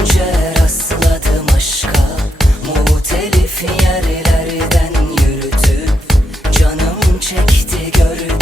önce rastladım aşka Muhtelif yerlerden yürütüp Canım çekti gördüğüm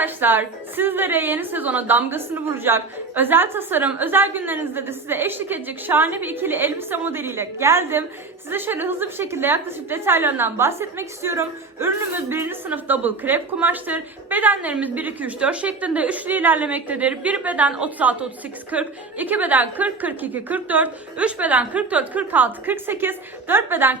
Arkadaşlar sizlere yeni sezona damgasını vuracak özel tasarım, özel günlerinizde de size eşlik edecek şahane bir ikili elbise modeliyle geldim. Size şöyle hızlı bir şekilde yaklaşıp detaylarından bahsetmek istiyorum. Ürünümüz birinci sınıf double krep kumaştır. Bedenlerimiz 1, 2, 3, 4 şeklinde üçlü ilerlemektedir. Bir beden 36, 38, 40, iki beden 40, 42, 44, 3 beden 44, 46, 48, 4 beden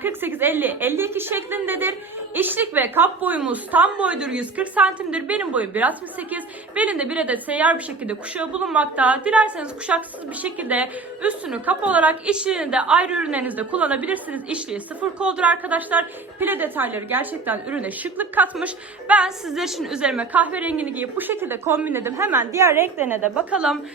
48, 50, 52 şeklindedir. İşlik ve kap boyumuz tam boydur 140 santimdir. Benim boyum 1.68. Belinde bir adet seyyar bir şekilde kuşağı bulunmakta. Dilerseniz kuşaksız bir şekilde üstünü kap olarak içliğini de ayrı ürünlerinizde kullanabilirsiniz. İşliği sıfır koldur arkadaşlar. Pile detayları gerçekten ürüne şıklık katmış. Ben sizler için üzerime kahverengini giyip bu şekilde kombinledim. Hemen diğer renklerine de bakalım.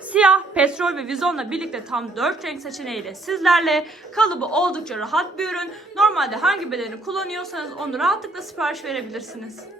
Siyah, petrol ve vizonla birlikte tam 4 renk seçeneğiyle sizlerle. Kalıbı oldukça rahat bir ürün. Normalde hangi bedeni kullanıyorsanız onu rahatlıkla sipariş verebilirsiniz.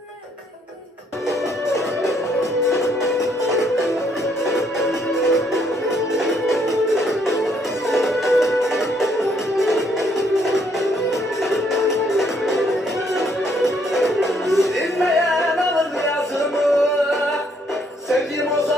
Vamos a